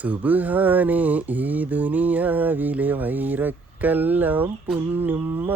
സുബാനെ ഈ ദുനിയാവിലെ വൈറക്കെല്ലാം പുന്നുമ്മ.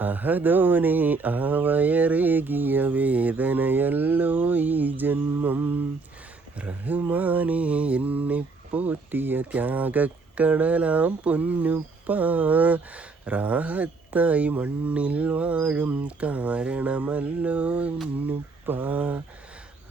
അഹദോനെ ആ വയറേകിയ വേദനയല്ലോ ഈ ജന്മം. റഹ്മാനെ എന്നെ പോറ്റിയ ത്യാഗക്കടലാം പൊന്നുപ്പ. റാഹത്തായി മണ്ണിൽ വാഴും കാരണമല്ലോ ഉന്നുപ്പ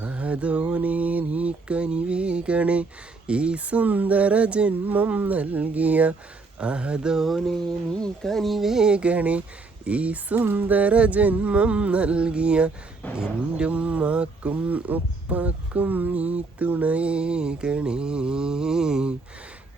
അതോനെ നീ കനിവേകണേ ഈ സുന്ദര ജന്മം നൽകിയ അഹദോനെ നീ കനിവേകണേ. ഈ സുന്ദര ജന്മം നൽകിയ എന്റെ ഉമ്മാക്കും ഉപ്പാക്കും നീ തുണയേകണേ.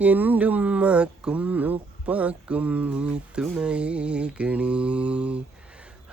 എന്റെ ഉമ്മാക്കും ഉപ്പാക്കും നീ തുണയേകണേ.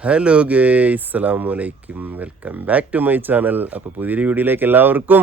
ഹലോ ഗേ അസ്സലാമു അലൈക്കും welcome back to my channel അപ്പോൾ പുതിയൊരു വീഡിയോയിലേക്ക് എല്ലാവർക്കും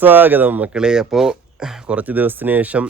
സ്വാഗതം മക്കളെ. അപ്പോൾ കുറച്ച് ദിവസത്തിന് ശേഷം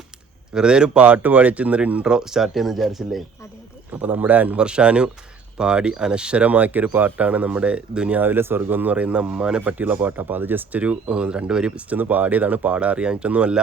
വെറുതെ ഒരു പാട്ട് പാടിച്ച് ഇന്നൊരു ഇൻട്രോ സ്റ്റാർട്ട് ചെയ്യുന്ന വിചാരിച്ചില്ലേ? അപ്പോൾ നമ്മുടെ അൻവർ ഷാനു പാടി അനശ്വരമാക്കിയൊരു പാട്ടാണ് നമ്മുടെ ദുനിയാവിലെ സ്വർഗം എന്ന് പറയുന്ന അമ്മാനെ പറ്റിയുള്ള പാട്ട്. അപ്പോൾ അത് ജസ്റ്റ് ഒരു രണ്ട് വരി ജസ്റ്റ് ഒന്ന് പാടിയതാണ്. പാടാൻ അറിയാഞ്ഞിട്ടൊന്നുമല്ല.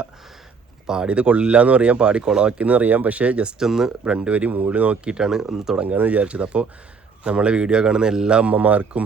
പാടിയത് കൊള്ളില്ല എന്ന് പറയാം പാടി കൊളവാക്കിയെന്ന് അറിയാം പക്ഷേ ജസ്റ്റ് ഒന്ന് രണ്ട് വരി മൂളി നോക്കിയിട്ടാണ് ഒന്ന് തുടങ്ങാമെന്ന് വിചാരിച്ചത്. അപ്പോൾ നമ്മളെ വീഡിയോ കാണുന്ന എല്ലാ അമ്മമാർക്കും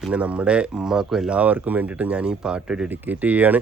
പിന്നെ നമ്മുടെ ഉമ്മാക്കും എല്ലാവർക്കും വേണ്ടിയിട്ട് ഞാൻ ഈ പാട്ട് ഡെഡിക്കേറ്റ് ചെയ്യുകയാണ്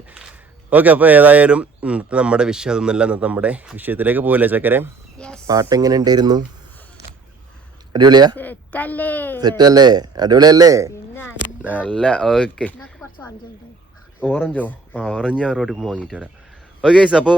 ഓക്കെ അപ്പോൾ ഏതായാലും ഇന്നത്തെ നമ്മുടെ വിഷയം അതൊന്നുമല്ല. ഇന്നത്തെ നമ്മുടെ വിഷയത്തിലേക്ക് പോകില്ല ചക്കരെ? പാട്ട് എങ്ങനെ ഉണ്ടായിരുന്നു? അടിപൊളിയാ? സെറ്റല്ലേ? അടിപൊളിയല്ലേ? നല്ല ഓക്കെ ഓറഞ്ചോ ആ ഓറഞ്ച് അവരോട് വാങ്ങിയിട്ട് വരാം. ഓക്കെ അപ്പോൾ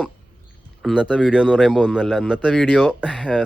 ഇന്നത്തെ വീഡിയോ എന്ന് പറയുമ്പോൾ ഒന്നുമല്ല ഇന്നത്തെ വീഡിയോ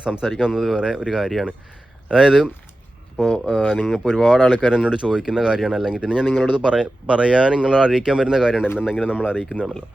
സംസാരിക്കാൻ വന്നത് വേറെ ഒരു കാര്യമാണ്. അതായത് ഇപ്പോൾ നിങ്ങൾക്ക് ഒരുപാട് ആൾക്കാർ എന്നോട് ചോദിക്കുന്ന കാര്യമാണ് അല്ലെങ്കിൽ തന്നെ ഞാൻ നിങ്ങളോട് പറയാൻ നിങ്ങളെ അറിയിക്കാൻ വരുന്ന കാര്യമാണ് എന്നുണ്ടെങ്കിലും നമ്മൾ അറിയിക്കുന്നതാണല്ലോ.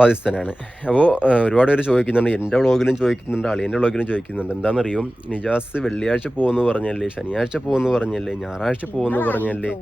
ബാധിസ്ഥനാണ് അപ്പോൾ ഒരുപാട് പേര് ചോദിക്കുന്നുണ്ട് എന്റെ വ്ളോഗിലും ചോദിക്കുന്നുണ്ട് അളിയന്റെ വ്ളോഗിലും ചോദിക്കുന്നുണ്ട് എന്താണെന്നറിയും നിജാസ് വെള്ളിയാഴ്ച പോകുന്നു പറഞ്ഞല്ലേ ശനിയാഴ്ച പോകുന്നു പറഞ്ഞല്ലേ ഞായറാഴ്ച പോകുന്നു പറഞ്ഞല്ലേ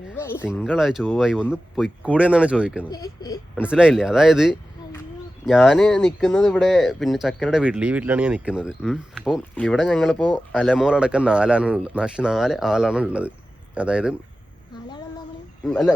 തിങ്കളാഴ്ച ചൊവ്വായി ഒന്ന് പൊയ്ക്കൂടെ എന്നാണ് ചോദിക്കുന്നത്. മനസ്സിലായില്ലേ? അതായത് ഞാൻ നിൽക്കുന്നത് ഇവിടെ പിന്നെ ചക്കരയുടെ വീട്ടിൽ ഈ വീട്ടിലാണ് ഞാൻ നിൽക്കുന്നത് അപ്പോൾ ഇവിടെ ഞങ്ങളിപ്പോൾ അലമോളടക്കം നാലാണ് ഉള്ളത് നാശ് നാല് ആളാണ് ഉള്ളത് അതായത് അല്ല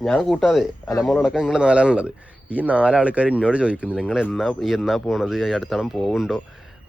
ഞാൻ കൂട്ടാതെ അലമോളടക്കം നിങ്ങൾ നാലാണുള്ളത്. ഈ നാലാൾക്കാർ എന്നോട് ചോദിക്കുന്നില്ല നിങ്ങൾ എന്നാ ഈ എന്നാ പോണത്? ഈ അടുത്തളം പോകുന്നുണ്ടോ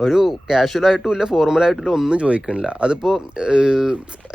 ഒരു കാഷ്വൽ ആയിട്ടും ഇല്ല ഫോർമൽ ആയിട്ടും ഒന്നും ചോദിക്കണില്ല. അതിപ്പോൾ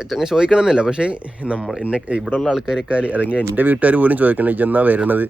അങ്ങനെ ചോദിക്കണമെന്നില്ല. പക്ഷേ നമ്മൾ എന്നെ ഉള്ള ആൾക്കാരെക്കാൾ അല്ലെങ്കിൽ എന്റെ വീട്ടുകാർ പോലും ചോദിക്കണില്ല ഇജെന്നാ വരണത്?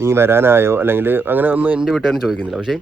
നീ വരാനായോ? അല്ലെങ്കിൽ അങ്ങനെ ഒന്നും എന്റെ വീട്ടുകാരും ചോദിക്കുന്നില്ല. പക്ഷേ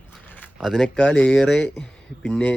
അതിനേക്കാളേറെ പിന്നെ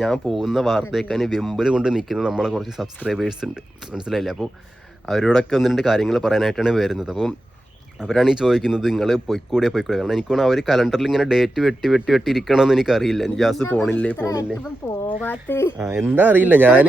ഞാൻ പോകുന്ന വാർത്തയേക്കാൾ വെമ്പൽ കൊണ്ട് നിൽക്കുന്ന നമ്മളെ കുറച്ച് സബ്സ്ക്രൈബേഴ്സ് ഉണ്ട്. മനസ്സിലായില്ലേ? അപ്പോൾ അവരോടൊക്കെ ഒന്ന് രണ്ട് കാര്യങ്ങൾ പറയാനായിട്ടാണ് വരുന്നത്. അപ്പം അവരാണ് ഈ ചോദിക്കുന്നത് നിങ്ങൾ പൊയ്ക്കൂടെ പൊയ്ക്കൂടെ. കാരണം എനിക്കാണ് അവർ കലണ്ടറിൽ ഇങ്ങനെ ഡേറ്റ് വെട്ടി വെട്ടി വെട്ടി ഇരിക്കണമെന്ന് എനിക്കറിയില്ല. എനിക്ക് പോണില്ലേ പോണില്ലേ ഫോണില്ലേ പോവാത്ത. ആ എന്താ അറിയില്ല. ഞാൻ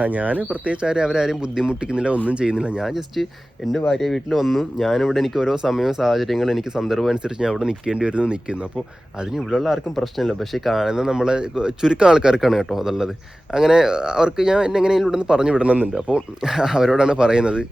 ആ ഞാൻ പ്രത്യേകിച്ച് ആരും അവരാരും ബുദ്ധിമുട്ടിക്കുന്നില്ല ഒന്നും ചെയ്യുന്നില്ല. ഞാൻ ജസ്റ്റ് എന്റെ ഭാര്യ വീട്ടിൽ വന്നു. ഞാനിവിടെ എനിക്ക് ഓരോ സമയവും സാഹചര്യങ്ങൾ എനിക്ക് സന്ദർഭം അനുസരിച്ച് ഞാൻ അവിടെ നിൽക്കേണ്ടി വരുന്നു നിൽക്കുന്നു അപ്പോൾ അതിന് ഇവിടെയുള്ള ആർക്കും പ്രശ്നമില്ല. പക്ഷേ കാണുന്ന നമ്മളെ ചുരുക്കം ആൾക്കാർക്കാണ് കേട്ടോ അതുള്ളത്. അങ്ങനെ അവർക്ക് ഞാൻ എന്നെ എങ്ങനെയും ഇവിടെ നിന്ന് പറഞ്ഞു വിടണമെന്നുണ്ട്. അപ്പോൾ അവരോടാണ് പറയുന്നത്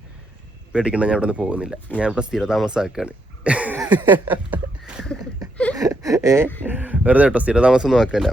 പേടിക്കണ്ട ഞാൻ ഇവിടെ നിന്ന് പോകുന്നില്ല. ഞാൻ ഇവിടെ സ്ഥിരതാമസമാക്കാണ് ഏ? വെറുതെ കേട്ടോ സ്ഥിരതാമസം ഒന്നും ആക്കല്ല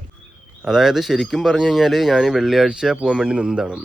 അതായത് ശരിക്കും പറഞ്ഞു കഴിഞ്ഞാൽ ഞാൻ വെള്ളിയാഴ്ച പോകാൻ വേണ്ടി നിന്നതാണ്.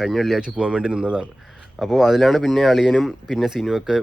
കഴിഞ്ഞ വെള്ളിയാഴ്ച പോകാൻ വേണ്ടി നിന്നതാണ്. അപ്പോൾ അതിലാണ് പിന്നെ അളിയനും പിന്നെ സിനുവൊക്കെ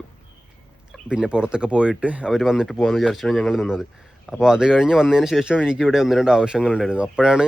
പിന്നെ പുറത്തൊക്കെ പോയിട്ട് അവർ വന്നിട്ട് പോകാമെന്ന് വിചാരിച്ചാണ് ഞങ്ങൾ നിന്നത്. അപ്പോൾ അത് കഴിഞ്ഞ് വന്നതിന് ശേഷം എനിക്ക് ഇവിടെ ഒന്ന് രണ്ട് ആവശ്യങ്ങളുണ്ടായിരുന്നു. അപ്പോഴാണ്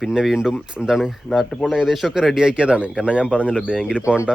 പിന്നെ വീണ്ടും എന്താണ് നാട്ടിൽ പോകുന്ന ഏകദേശമൊക്കെ റെഡിയാക്കിയതാണ്. കാരണം ഞാൻ പറഞ്ഞല്ലോ ബാങ്കിൽ പോകണ്ട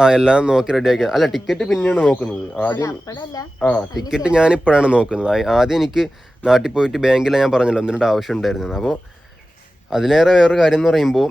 ആ എല്ലാം നോക്കി റെഡിയാക്കിയത്. അല്ല ടിക്കറ്റ് പിന്നെയാണ് നോക്കുന്നത്. ആദ്യം ആ ടിക്കറ്റ് ഞാനിപ്പോഴാണ് നോക്കുന്നത്. ആദ്യം എനിക്ക് നാട്ടിൽ പോയിട്ട് ബാങ്കിലാണ് ഞാൻ പറഞ്ഞല്ലോ ഒന്ന് രണ്ട് ആവശ്യം ഉണ്ടായിരുന്നു. അപ്പോൾ അതിലേറെ വേറൊരു കാര്യം എന്ന് പറയുമ്പോൾ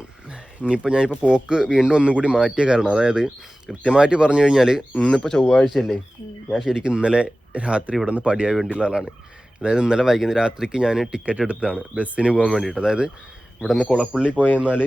ഇനിയിപ്പോൾ ഞാനിപ്പോൾ പോക്ക് വീണ്ടും ഒന്നും കൂടി മാറ്റിയ കാരണം അതായത് കൃത്യമായിട്ട് പറഞ്ഞു കഴിഞ്ഞാൽ ഇന്നിപ്പോൾ ചൊവ്വാഴ്ചയല്ലേ. ഞാൻ ശരിക്കും ഇന്നലെ രാത്രി ഇവിടെ നിന്ന് പടിയാൻ വേണ്ടിയുള്ള ആളാണ്. അതായത് ഇന്നലെ വൈകുന്നേരം രാത്രിക്ക് ഞാൻ ടിക്കറ്റ് എടുത്തതാണ് ബസ്സിന് പോകാൻ വേണ്ടിയിട്ട്. അതായത് ഇവിടെ നിന്ന് കുളപ്പള്ളി പോയി എന്നാൽ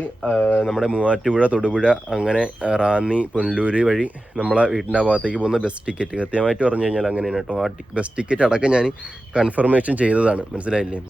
നമ്മുടെ മൂവാറ്റുപുഴ തൊടുപുഴ അങ്ങനെ റാന്നി പുനലൂര് വഴി നമ്മളെ വീട്ടിന്റെ ആ ഭാഗത്തേക്ക് പോകുന്ന ബസ് ടിക്കറ്റ്. കൃത്യമായിട്ട് പറഞ്ഞു കഴിഞ്ഞാൽ അങ്ങനെയാണ് കേട്ടോ. ആ ബസ് ടിക്കറ്റ് അടക്കം ഞാൻ കൺഫർമേഷൻ ചെയ്തതാണ്. മനസ്സിലായില്ലേ?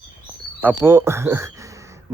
അപ്പോൾ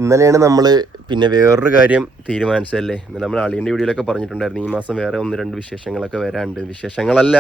ഇന്നലെയാണ് നമ്മൾ പിന്നെ വേറൊരു കാര്യം തീരുമാനിച്ചതല്ലേ? ഇന്നലെ നമ്മൾ അളിയന്റെ വീഡിയോയിലൊക്കെ പറഞ്ഞിട്ടുണ്ടായിരുന്നു ഈ മാസം വേറെ ഒന്ന് രണ്ട് വിശേഷങ്ങളൊക്കെ വരാനുണ്ട്. വിശേഷങ്ങളല്ല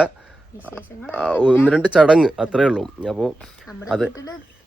ഒന്ന് രണ്ട് ചടങ്ങ് അത്രേ ഉള്ളൂ. അപ്പോൾ അത്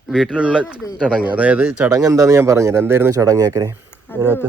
വീട്ടിലുള്ള ചടങ്ങ്. അതായത് ചടങ്ങ് എന്താന്ന് ഞാൻ പറഞ്ഞുതരാം. എന്തായിരുന്നു ചടങ്ങ് ഏക്കരെ അതിനകത്ത്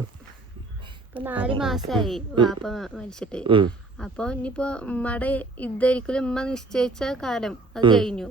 ഇപ്പൊ നാല് മാസമായി വാപ്പ മരിച്ചിട്ട്. ഉം. അപ്പൊ ഇനിയിപ്പോ ഉമ്മയുടെ ഇതായിരിക്കും ഉമ്മ നിശ്ചയിച്ച കാലം? അത് കഴിഞ്ഞു.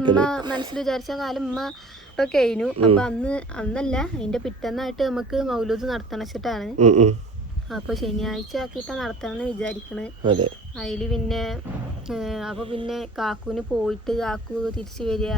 ഉമ്മ മനസ്സിൽ വിചാരിച്ച കാലം ഉമ്മ കഴിഞ്ഞു. അപ്പൊ അന്ന് അന്നല്ല അതിന്റെ പിറ്റന്നായിട്ട് നമുക്ക് മൗലൂദ് നടത്തണം ഉം. അപ്പൊ ശനിയാഴ്ച ആക്കിയിട്ടാ നടത്തണമെന്ന് വിചാരിക്കണത് അതെ. അതിൽ പിന്നെ അപ്പൊ പിന്നെ കാക്കുവിന് പോയിട്ട് കാക്കു തിരിച്ചു വരിക.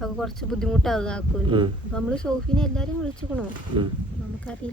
അപ്പൊ കുറച്ച് ബുദ്ധിമുട്ടാകും കാക്കുവിന്. അപ്പൊ നമ്മൾ സോഫിനെ എല്ലാരും വിളിച്ചുക്കണോ?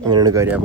അങ്ങനെയാണ് കാര്യം.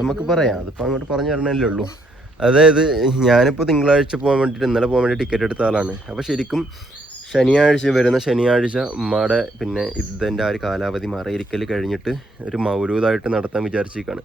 നമുക്ക് പറയാം. അതിപ്പോ അങ്ങോട്ട് പറഞ്ഞു തരണല്ലേ ഉള്ളൂ. അതായത് ഞാനിപ്പോൾ തിങ്കളാഴ്ച പോകാൻ വേണ്ടിട്ട് ഇന്നലെ പോകാൻ വേണ്ടി ടിക്കറ്റ് എടുത്ത ആളാണ്. അപ്പോൾ ശരിക്കും ശനിയാഴ്ച വരുന്ന ശനിയാഴ്ച ഉമ്മയുടെ പിന്നെ ഇതിന്റെ ആ ഒരു കാലാവധി മറയിരിക്കൽ കഴിഞ്ഞിട്ട് ഒരു മൗലൂദായിട്ട് നടത്താൻ വിചാരിച്ചിരിക്കുകയാണ്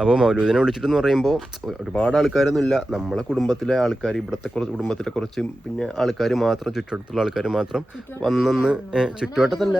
അപ്പോൾ മൗലൂദിനെ വിളിച്ചിട്ടെന്ന് പറയുമ്പോൾ ഒരുപാട് ആൾക്കാരൊന്നും ഇല്ല. നമ്മളെ കുടുംബത്തിലെ ആൾക്കാർ ഇവിടുത്തെ കുറച്ച് കുടുംബത്തിലെ കുറച്ച് പിന്നെ ആൾക്കാർ മാത്രം ചുറ്റുവട്ടത്തുള്ള ആൾക്കാർ മാത്രം വന്നെന്ന് ചുറ്റുവട്ടത്തല്ല.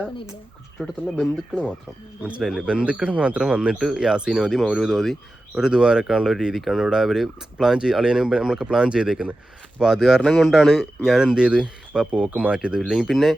ചുറ്റുവട്ടത്തുള്ള ബന്ധുക്കൾ മാത്രം. മനസ്സിലായില്ലേ? ബന്ധുക്കൾ മാത്രം വന്നിട്ട് യാസീൻ ഓതി മൗലൂദ് ഓതി ഒരു ദ്വാരക്കാനുള്ള ഒരു രീതിക്കാണ് ഇവിടെ അവർ പ്ലാൻ ചെയ്ത് അളിയനും നമ്മളൊക്കെ പ്ലാൻ ചെയ്തേക്കുന്നത് അപ്പോൾ അത് കാരണം കൊണ്ടാണ് ഞാൻ എന്ത് ചെയ്ത് ഇപ്പോൾ പോക്ക് മാറ്റിയത്. ഇല്ലെങ്കിൽ പിന്നെ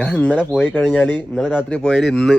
ഞാൻ ഇന്നലെ പോയി കഴിഞ്ഞാൽ ഇന്നലെ രാത്രി പോയാൽ ഇന്ന്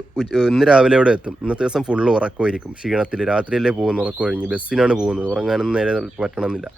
ഇന്ന് രാവിലെ അവിടെ എത്തും. ഇന്നത്തെ ദിവസം ഫുള്ള് ഉറക്കമായിരിക്കും ക്ഷീണത്തിൽ രാത്രിയല്ലേ പോകുന്നു ഉറക്കം കഴിഞ്ഞ് ബസ്സിനാണ് പോകുന്നത്. ഉറങ്ങാനൊന്നും നേരെ പറ്റണമെന്നില്ല.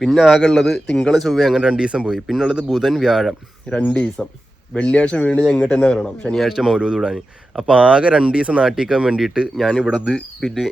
പിന്നെ ആകെ ഉള്ളത് തിങ്കളും ചൊവ്വ അങ്ങനെ രണ്ട് ദിവസം പോയി. പിന്നെ ഉള്ളത് ബുധൻ വ്യാഴം. രണ്ട് ദിവസം വെള്ളിയാഴ്ച വീണ്ടും ഞാൻ ഇങ്ങോട്ട് തന്നെ വരണം. ശനിയാഴ്ച മൗലൂദ് വിടാൻ അപ്പോൾ ആകെ രണ്ട് ദിവസം നാട്ടിക്കാൻ വേണ്ടിയിട്ട് ഞാൻ ഇവിടത് പിന്നെ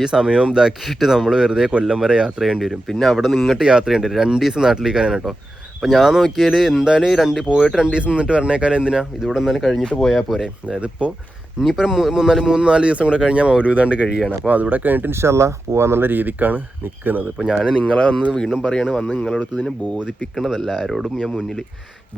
ഈ സമയം ഇതാക്കിയിട്ട് നമ്മൾ വെറുതെ കൊല്ലം വരെ യാത്ര ചെയ്യേണ്ടി വരും. പിന്നെ അവിടെ നിന്ന് ഇങ്ങോട്ട് യാത്ര ചെയ്യേണ്ടി വരും. രണ്ട് ദിവസം നാട്ടിലേക്കാണ് കേട്ടോ. അപ്പോൾ ഞാൻ നോക്കിയാൽ എന്തായാലും രണ്ട് പോയിട്ട് രണ്ട് ദിവസം നിന്നിട്ട് വരണേക്കാലം എന്തിനാ? ഇതിവിടെ എന്തായാലും കഴിഞ്ഞിട്ട് പോയാൽ പോരെ. അതായത് ഇപ്പോൾ ഇനിയിപ്പോൾ മൂന്നാൽ മൂന്ന് നാല് ദിവസം കൂടെ കഴിഞ്ഞാൽ മൗലൂദാണ്ട് കഴിയുകയാണ് അപ്പോൾ അതുകൂടെ കഴിഞ്ഞിട്ട് ഇൻഷല്ല പോകാന്നുള്ള രീതിക്കാണ് നിൽക്കുന്നത് ഇപ്പോൾ ഞാൻ നിങ്ങളെ വന്ന് വീണ്ടും പറയുകയാണ് വന്ന് നിങ്ങളടുത്ത് ഇതിനെ ബോധിപ്പിക്കണതല്ല. ആരോടും ഞാൻ മുന്നിൽ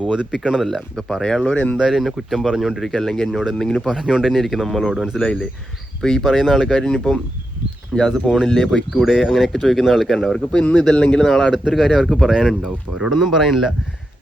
ബോധിപ്പിക്കണതല്ല. ഇപ്പോൾ പറയാനുള്ളവർ എന്തായാലും എന്നെ കുറ്റം പറഞ്ഞുകൊണ്ടിരിക്കുക അല്ലെങ്കിൽ എന്നോട് എന്തെങ്കിലും പറഞ്ഞുകൊണ്ട് തന്നെ ഇരിക്കും നമ്മളോട്. മനസ്സിലായില്ലേ? ഇപ്പോൾ ഈ പറയുന്ന ആൾക്കാർ ഇനിയിപ്പം ജാസ് പോണില്ലേ പൊയ്ക്കൂടെ അങ്ങനെയൊക്കെ ചോദിക്കുന്ന ആൾക്കാരുണ്ട്. അവർക്ക് ഇപ്പോൾ ഇന്ന് ഇതല്ലെങ്കിൽ നാളെ അടുത്തൊരു കാര്യം അവർക്ക് പറയാനുണ്ടാവും. അപ്പോൾ അവരോടൊന്നും പറയാനില്ല.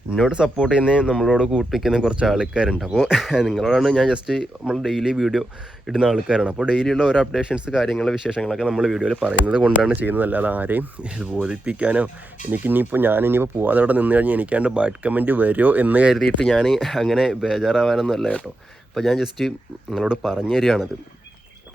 എന്നോട് സപ്പോർട്ട് ചെയ്യുന്ന നമ്മളോട് കൂട്ടിക്കുന്ന കുറച്ച് ആൾക്കാരുണ്ട്. അപ്പോൾ നിങ്ങളോടാണ് ഞാൻ ജസ്റ്റ് നമ്മൾ ഡെയിലി വീഡിയോ ഇടുന്ന ആൾക്കാരാണ്. അപ്പോൾ ഡെയിലിയുള്ള ഓരോ അപ്ഡേഷൻസ് കാര്യങ്ങളെ വിശേഷങ്ങളൊക്കെ നമ്മൾ വീഡിയോയിൽ പറയുന്നത് കൊണ്ടാണ് ചെയ്യുന്നത്. അല്ലാതെ ആരെയും ഇത് ബോധിപ്പിക്കാനോ എനിക്ക് ഇനിയിപ്പോൾ ഞാൻ ഇനിയിപ്പോൾ പോവാതെ അവിടെ നിന്ന് കഴിഞ്ഞാൽ എനിക്കാണ്ട് ബാഡ് കമന്റ് വരുമോ എന്ന് കരുതിയിട്ട് ഞാൻ അങ്ങനെ ബേജാറാവാനൊന്നും അല്ല കേട്ടോ. അപ്പോൾ ഞാൻ ജസ്റ്റ് നിങ്ങളോട് പറഞ്ഞു തരികയാണത്.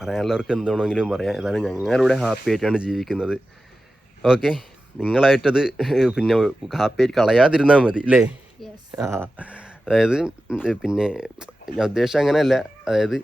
പറയാനുള്ളവർക്ക് എന്തുവേണമെങ്കിലും പറയാം. ഏതായാലും ഞങ്ങളിവിടെ ഹാപ്പി ആയിട്ടാണ് ജീവിക്കുന്നത്. ഓക്കെ നിങ്ങളായിട്ടത് പിന്നെ ഹാപ്പി ആയിട്ട് കളയാതിരുന്നാൽ മതി അല്ലേ ആ അതായത് പിന്നെ ഞാൻ ഉദ്ദേശം അങ്ങനെയല്ല. അതായത്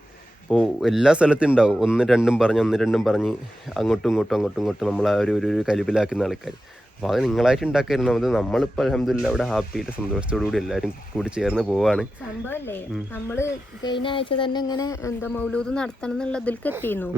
ഇപ്പോൾ എല്ലാ സ്ഥലത്തും ഉണ്ടാവും. ഒന്ന് രണ്ടും പറഞ്ഞ് ഒന്ന് രണ്ടും പറഞ്ഞ് അങ്ങോട്ടും ഇങ്ങോട്ടും അങ്ങോട്ടും ഇങ്ങോട്ടും നമ്മൾ ആ ഒരു ഒരു കലിപ്പിലാക്കുന്ന ആൾക്കാർ അപ്പോൾ അത് നിങ്ങളായിട്ട് ഉണ്ടാക്കായിരുന്നു അത് നമ്മളിപ്പോൾ അലഹമില്ല അവിടെ ഹാപ്പിയായിട്ട് സന്തോഷത്തോടു കൂടി എല്ലാവരും കൂടി ചേർന്ന് പോവാണ്. സംഭവല്ലേ നമ്മൾ കഴിഞ്ഞ ആഴ്ച തന്നെ ഇങ്ങനെ എന്താ മൗലൂദ് നടത്തണം എന്നുള്ള ഇതിൽക്ക് എത്തിയിരുന്നു.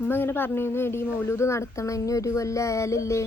ഉമ്മ ഇങ്ങനെ പറഞ്ഞിരുന്നു എടി മൗലൂദ് നടത്തണം ഇനി ഒരു കൊല്ലം ആയാലില്ലേ?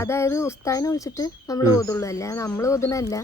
അതായത് ഉസ്താനെ വിളിച്ചിട്ട് നമ്മൾ ഓതുള്ളൂ. അല്ല നമ്മൾ ഓതുന്നല്ല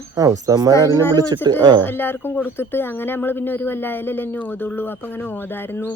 വിളിച്ചിട്ട് എല്ലാവർക്കും കൊടുത്തിട്ട് അങ്ങനെ നമ്മൾ പിന്നെ ഒരു കൊല്ലായാലും എന്നെ ഓതുള്ളൂ. അപ്പൊ അങ്ങനെ ഓതായിരുന്നു.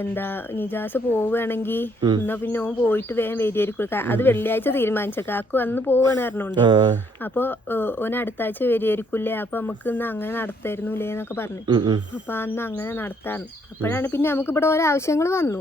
എന്താ നിജാസ് പോവുകയാണെങ്കിൽ എന്നാ പിന്നെ ഓൻ പോയിട്ട് വേഗം വരികയായിരിക്കും അത് വെള്ളിയാഴ്ച തീരുമാനിച്ച. കാക്കു അന്ന് പോവാണ് പറഞ്ഞോണ്ട്. അപ്പൊ ഓന ഓൻ അടുത്ത ആഴ്ച അപ്പൊ നമുക്ക് ഇന്ന് അങ്ങനെ നടത്തായിരുന്നു എന്നൊക്കെ പറഞ്ഞു. അപ്പൊ അന്ന് അങ്ങനെ നടത്താറ് അപ്പോഴാണ് പിന്നെ നമുക്ക് ഇവിടെ ഓരോ ആവശ്യങ്ങൾ വന്നു.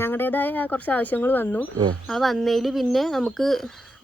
ഞങ്ങളുടേതായ കുറച്ച് ആവശ്യങ്ങൾ വന്നു. ആ. വന്നതിൽ പിന്നെ നമുക്ക്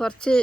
കുറച്ച്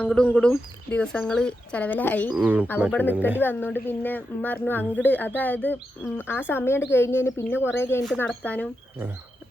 അങ്ങടും ഇങ്ങടും ദിവസങ്ങൾ ചെലവിലായി. അപ്പൊ ഇവിടെ നിൽക്കേണ്ടി വന്നോണ്ട് പിന്നെ ഉമ്മ പറഞ്ഞു അങ്ങട് അതായത് ആ സമയം കഴിഞ്ഞതിന് പിന്നെ കൊറേ കഴിഞ്ഞിട്ട് നടത്താനും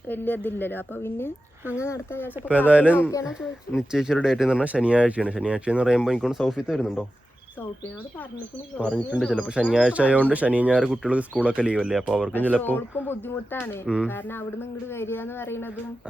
വലിയ ഇതില്ലല്ലോ. അപ്പൊ പിന്നെ അങ്ങനെ അപ്പോൾ ഏതായാലും നിശ്ചയിച്ചൊരു ഡേറ്റ് എന്ന് പറഞ്ഞാൽ ശനിയാഴ്ചയാണ്. ശനിയാഴ്ച എന്ന് പറയുമ്പോൾ എനിക്കൊണ്ട് സൗഫിത്ത് വരുന്നുണ്ടോ? പറഞ്ഞിട്ടുണ്ട് ചിലപ്പോ. ശനിയാഴ്ച ആയതുകൊണ്ട് ശനി ഞായർ കുട്ടികൾക്ക് സ്കൂളൊക്കെ ലീവ് അല്ലേ? അപ്പൊ അവർക്കും ചിലപ്പോ ബുദ്ധിമുട്ടാണ്.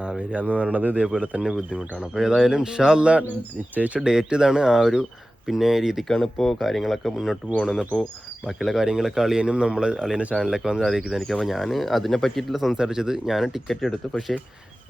ആ വരികയെന്ന് പറയണത് ഇതേപോലെ തന്നെ ബുദ്ധിമുട്ടാണ്. അപ്പൊ ഏതായാലും ഇൻഷാല്ല നിശ്ചയിച്ച ഡേറ്റ് ഇതാണ് ആ ഒരു പിന്നെ രീതിക്കാണ് ഇപ്പോൾ കാര്യങ്ങളൊക്കെ മുന്നോട്ട് പോകണമെന്ന് അപ്പോൾ ബാക്കിയുള്ള കാര്യങ്ങളൊക്കെ അളിയനും നമ്മൾ അളിയന്റെ ചാനലൊക്കെ വന്ന് അറിയിക്കുന്നത് എനിക്ക് അപ്പോൾ ഞാൻ അതിനെ പറ്റിയിട്ടുള്ള സംസാരിച്ചത് ഞാൻ ടിക്കറ്റ് എടുത്തു. പക്ഷേ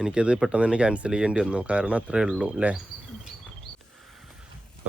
എനിക്കത് പെട്ടെന്ന് തന്നെ ക്യാൻസൽ ചെയ്യേണ്ടി വന്നു. കാരണം അത്രേ ഉള്ളൂ അല്ലേ?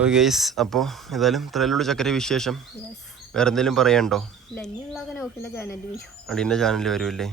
ഓക്കെ ഗെയ്സ് അപ്പോൾ ഏതായാലും ഇത്രയല്ലുള്ളൂ ചക്കര വിശേഷം. വേറെ എന്തെങ്കിലും പറയണ്ടോ? അടീന്റെ ചാനലിൽ വരുമല്ലേ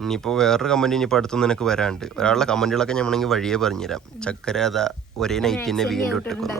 ഇനിയിപ്പോൾ വേറൊരു കമന്റ് ഇനിയിപ്പോൾ അടുത്തൊന്നും നിനക്ക് വരാണ്ട്. ഒരാളുടെ കമന്റുകളൊക്കെ ഞമ്മണെങ്കിൽ വഴിയേ പറഞ്ഞുതരാം. ചക്കര അതാ ഒരേ നൈറ്റിനെ വീണ്ടും ഇട്ടേക്കുന്നു.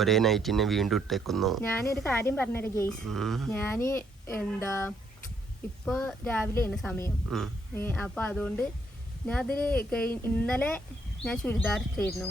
ഒരേ നൈറ്റിനെ വീണ്ടും ഇട്ടേക്കുന്നു. ഞാനൊരു കാര്യം പറഞ്ഞുതരാം ഗെയ്സ് ഞാൻ ഞാൻ എന്താ ഇപ്പൊ രാവിലെയാണ് സമയം. അപ്പൊ അതുകൊണ്ട് ഞാൻ അതിൽ ഇന്നലെ ഞാൻ ചുരിദാർ ഇട്ടായിരുന്നു.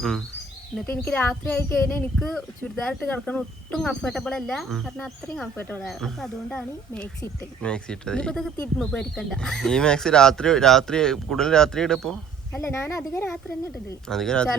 എന്നിട്ട് എനിക്ക് രാത്രി ആയി കഴിഞ്ഞാൽ എനിക്ക് ചുരിദാർ ഇട്ട് കിടക്കണം ഒട്ടും കംഫർട്ടബിൾ അല്ല. കാരണം അത്രയും കംഫർട്ടബിൾ ആണ്. അപ്പൊ അതുകൊണ്ടാണ് മാക്സി ഇട്ടത്. മാക്സി ഇട്ടത്. ഇപ്പൊ ഇതൊക്കെ തിരുമ്പ് പേടിക്കണ്ട. ഈ മാക്സി രാത്രി രാത്രി കൂടുതൽ രാത്രി ഇടപ്പോ അല്ല ഞാൻ അധിക രാത്രി തന്നെ ഇട്ടത് അധികം രാത്രി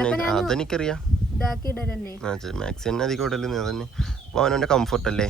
അതെനിക്കറിയാം. മാക്സി തന്നെ. അധികം ഇടൽ കംഫർട്ട് അല്ലേ?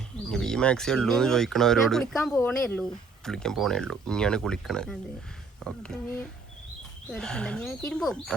ഈ മാക്സി ഉള്ളൂ എന്ന് ചോദിക്കണവരോട്. കുളിക്കാൻ പോണേ ഉള്ളൂ. കുളിക്കാൻ പോണേ ഉള്ളൂ. ഇനിയാണ് കുളിക്കണത്. ഓക്കെ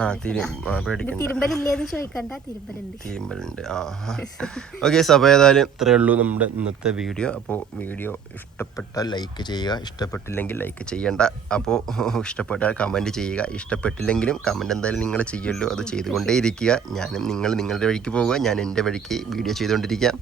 ആ തിരി ആ പേടിക്കണ്ട. തിരുമ്പലില്ലേന്ന് ചോദിക്കണ്ട. തിരുമ്പലുണ്ട്. തീരുമ്പലുണ്ട്. ആ ഓക്കെ അപ്പോൾ ഏതായാലും ഇത്രയേ ഉള്ളൂ നമ്മുടെ ഇന്നത്തെ വീഡിയോ. അപ്പോൾ വീഡിയോ ഇഷ്ടപ്പെട്ടാൽ ലൈക്ക് ചെയ്യുക. ഇഷ്ടപ്പെട്ടില്ലെങ്കിൽ ലൈക്ക് ചെയ്യണ്ട. അപ്പോൾ ഇഷ്ടപ്പെട്ട കമന്റ് ചെയ്യുക. ഇഷ്ടപ്പെട്ടില്ലെങ്കിലും കമന്റ് എന്തായാലും നിങ്ങൾ ചെയ്യല്ലോ അത് ചെയ്തുകൊണ്ടേ ഇരിക്കുക ഞാനും നിങ്ങൾ നിങ്ങളുടെ വഴിക്ക് പോവുക. ഞാൻ എന്റെ വഴിക്ക് വീഡിയോ ചെയ്തുകൊണ്ടിരിക്കാം.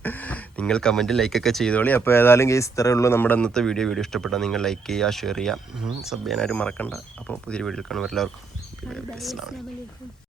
നിങ്ങൾ കമന്റ് ലൈക്കൊക്കെ ചെയ്തോളി. അപ്പോൾ ഏതായാലും കേസ് ഇത്രയേ ഉള്ളൂ നമ്മുടെ ഇന്നത്തെ വീഡിയോ. വീഡിയോ ഇഷ്ടപ്പെട്ടാൽ നിങ്ങൾ ലൈക്ക് ചെയ്യുക ഷെയർ ചെയ്യുക. ചെയ്യാനായിട്ട് മറക്കണ്ട. അപ്പോൾ പുതിയൊരു വീഡിയോ കാണുമ്പോൾ എല്ലാവർക്കും আলাইকুম